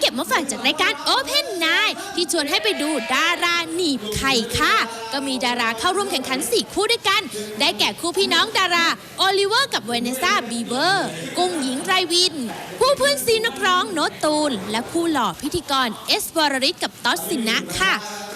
เก็บมาฝากจากรายการ Open n i ที่ชวนให้ไปดูดาราหนีบไข่ค่ะ ก็มีดาราเข้าร่วมแข่งขัน 4 คู่ด้วยกัน ได้แก่คู่พี่น้องดาราโอลิเวอร์กับเวเนซ่าบีเบอร์ กุ้งหญิงไรวิน คู่เพื่อนซีนักร้องโนตูน และคู่หล่อพิธีกรเอสวรริศกับต๊อตสินะค่ะ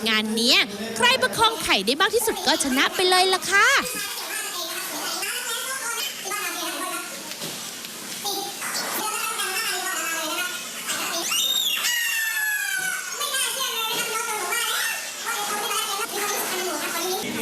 งานนี้ใครประคองไข่ได้มากที่สุดก็ชนะไปเลยล่ะค่ะ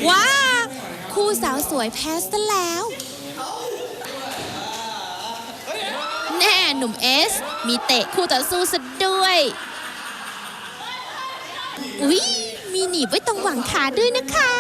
ว้าคู่สาวสวยแพ้ซะแล้ว แน่หนุ่มเอส มีเตะคู่ต่อสู้ซะด้วย อุ๊ย มีหนีบไว้ตรงหว่างขาด้วยนะคะ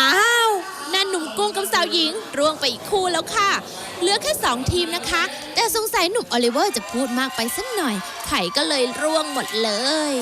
อ้าว นั่นหนุ่มกุ้งกับสาวหญิงร่วงไปอีกคู่แล้วค่ะ เหลือแค่สองทีมนะคะ แต่สงสัยหนุ่มโอลิเวอร์จะพูดมากไปสักหน่อยไข่ก็เลยร่วงหมดเลย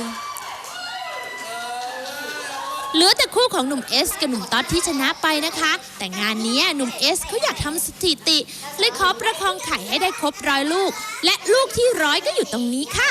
เหลือแต่คู่ของหนุ่มเอสกับหนุ่มต๊อดที่ชนะไปนะคะ แต่งานนี้หนุ่มเอสเขาอยากทำสถิติเลยขอประคองไข่ให้ได้ครบร้อยลูก และลูกที่ร้อยก็อยู่ตรงนี้ค่ะ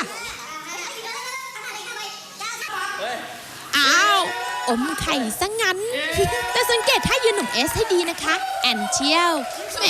อมไข่ซะงั้น แต่สังเกตท่ายืนหนุ่มเอสให้ดีนะคะ แอนเชียวแหม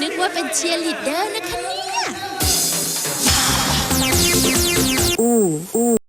นึกว่าเป็นเชียร์ลีดเดอร์นะคะเนี่ยโอ้โอ้